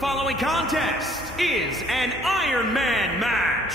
The following contest is an Iron Man match.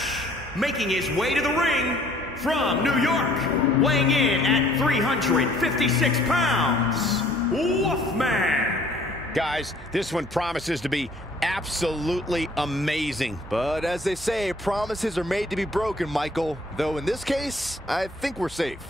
Making his way to the ring from New York, weighing in at 356 pounds, Wolfman. Guys, this one promises to be absolutely amazing. But as they say, promises are made to be broken, Michael. Though in this case, I think we're safe.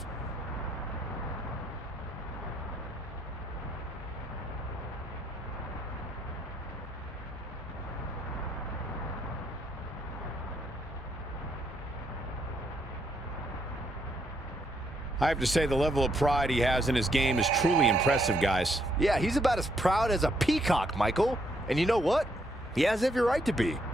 I have to say the level of pride he has in his game is truly impressive, guys. Yeah, he's about as proud as a peacock, Michael. And you know what? He has every right to be.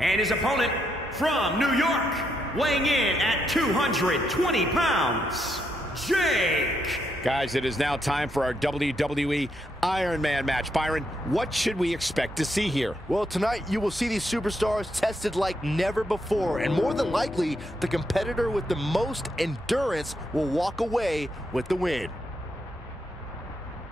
And his opponent from New York, weighing in at 220 pounds, Jake. Guys, it is now time for our WWE Iron Man match. Byron, what should we expect to see here? Well, tonight you will see these superstars tested like never before, and more than likely, the competitor with the most endurance will walk away with the win.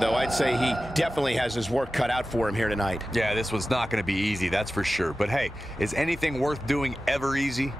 Though I'd say he definitely has his work cut out for him here tonight. Yeah, this was not going to be easy, that's for sure. But hey, is anything worth doing ever easy?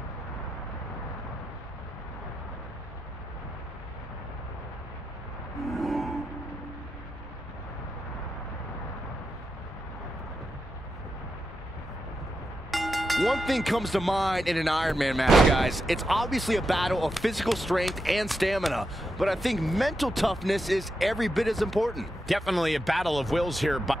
One thing comes to mind in an Iron Man match, guys. It's obviously a battle of physical strength and stamina, but I think mental toughness is every bit as important. Definitely a battle of wills here, but...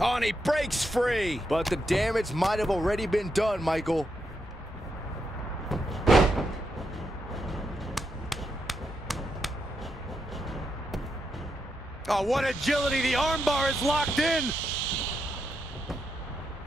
Oh, and he breaks free. But the damage might have already been done, Michael. Oh, what agility. The armbar is locked in.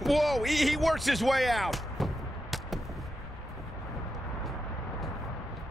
Whoa, he, he works his way out.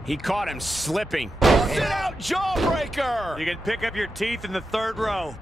He caught him slipping. Sit out jawbreaker. You can pick up your teeth in the third row.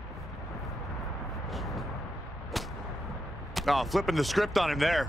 Oh, flipping the script on him there.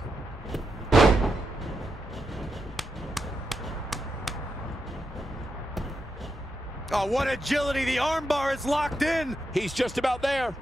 Oh, what agility. The armbar is locked in. He's just about there.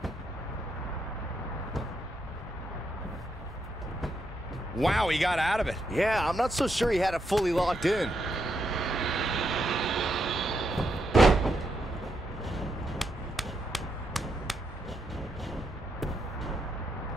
Wow, he got out of it. Yeah, I'm not so sure he had it fully locked in.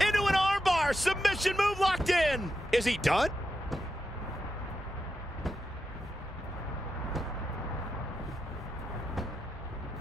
Into an armbar. Submission move locked in. Is he done?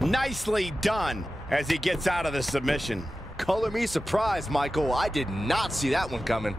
Nicely done as he gets out of the submission. Color me surprised, Michael. I did not see that one coming.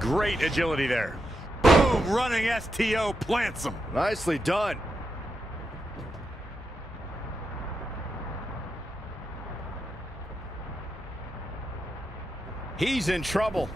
Great agility there. Boom, running STO plants him. Nicely done. He's in trouble.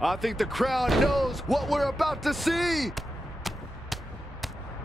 I think the crowd knows what we're about to see.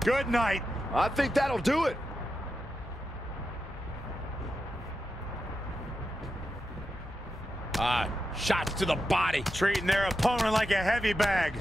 Good night. I think that'll do it. Ah, shots to the body. Treating their opponent like a heavy bag.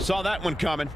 Saw that one coming.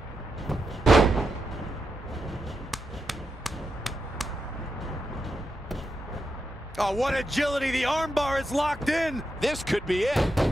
Oh, what agility. The armbar is locked in. This could be it.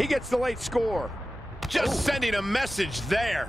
He gets the late score. Just sending a message there.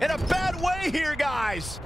In a bad way here, guys.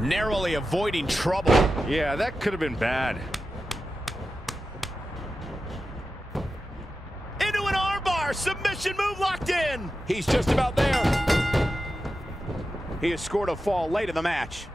Narrowly avoiding trouble. Yeah, that could have been bad. Into an armbar. Submission move locked in. He's just about there. He has scored a fall late in the match.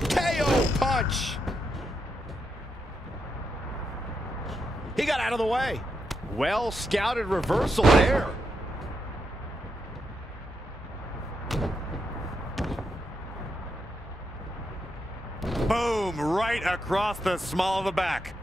KO punch. He got out of the way. Well scouted reversal there. Boom, right across the small of the back.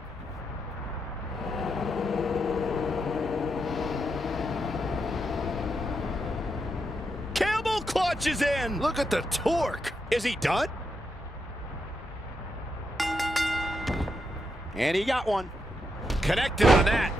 Camel clutches in. Look at the torque. Is he done? And he got one. Connected on that.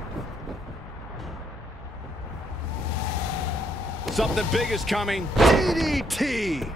Something big is coming. DDT.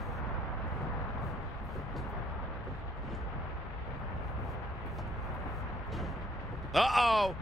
Uh-oh.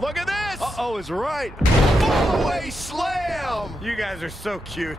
Look at this. Uh-oh is right. Fallaway slam. You guys are so cute.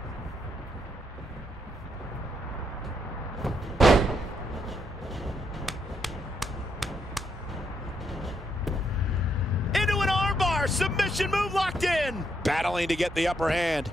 Into an armbar. Submission move locked in. Battling to get the upper hand.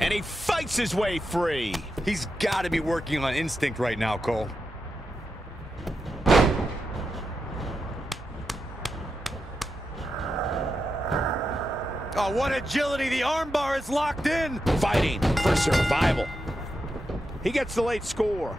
And he fights his way free. He's got to be working on instinct right now, Cole. Oh, what agility. The armbar is locked in. Fighting for survival. He gets the late score.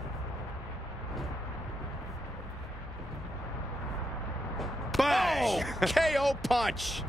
Bang! Oh, KO punch.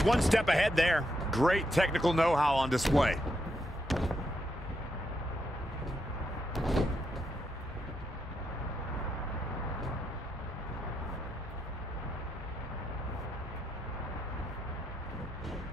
He's one step ahead there. Great technical know-how on display.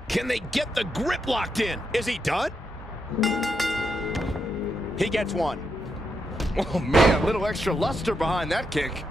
Can they get the grip locked in? Is he done? He gets one. Oh, man, a little extra luster behind that kick.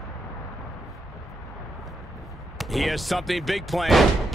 He has something big planned.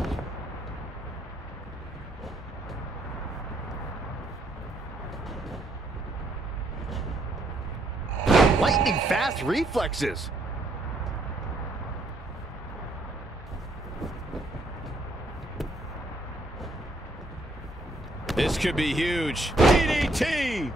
Lightning fast reflexes. This could be huge. DDT!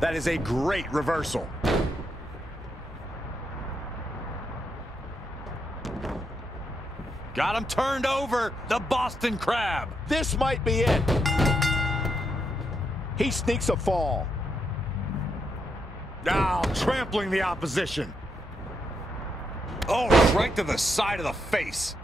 That is a great reversal. Got him turned over. The Boston Crab. This might be it. He sneaks a fall. Now trampling the opposition. Oh, right to the side of the face.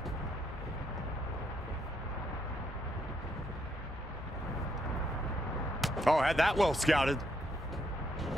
Oh, had that well scouted.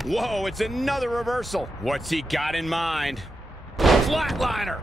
Whoa, it's another reversal. What's he got in mind? Flatliner.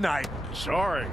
Oh, good night. Sorry.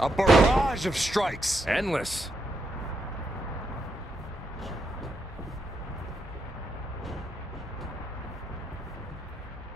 A barrage of strikes. Endless.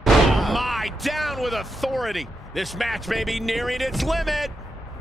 My, down with authority. This match may be nearing its limit.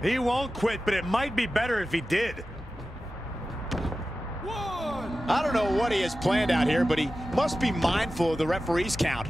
He won't quit, but it might be better if he did. I don't know what he has planned out here, but he must be mindful of the referee's count.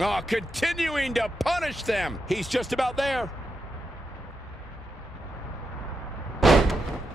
Oh, continuing to punish them. He's just about there.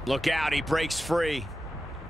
Look out, he breaks free.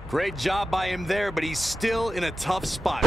Great job by him there, but he's still in a tough spot,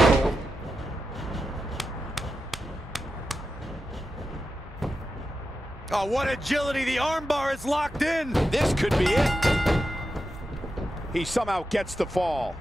Oh, what agility. The armbar is locked in. This could be it. He somehow gets the fall.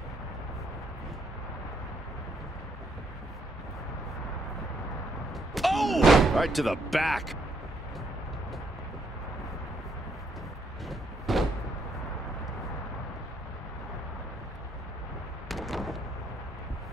Oh! Right to the back.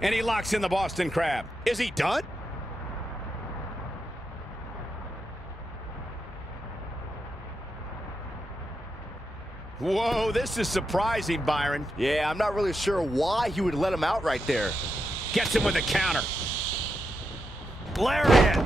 And he locks in the Boston Crab. Is he done? Whoa, this is surprising, Byron. Yeah, I'm not really sure why he would let him out right there. Gets him with a counter. Lariat.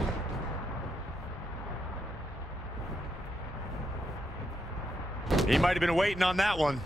He might have been waiting on that one.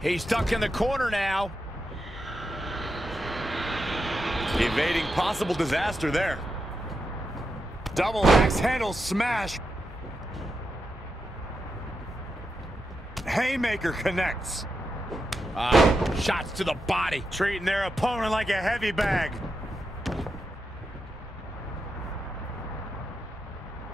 He's stuck in the corner now. Evading possible disaster there. Double axe handle smash. Haymaker connects. Uh, shots to the body. Treating their opponent like a heavy bag.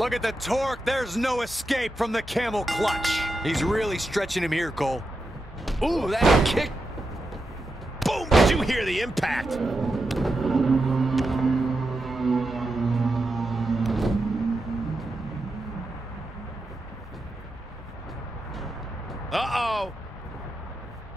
Look at the torque. There's no escape from the camel clutch. He's really stretching him here, Cole. Ooh, that kick. Boom! Did you hear the impact? Uh-oh.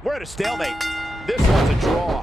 We're at a stalemate. This one's a draw.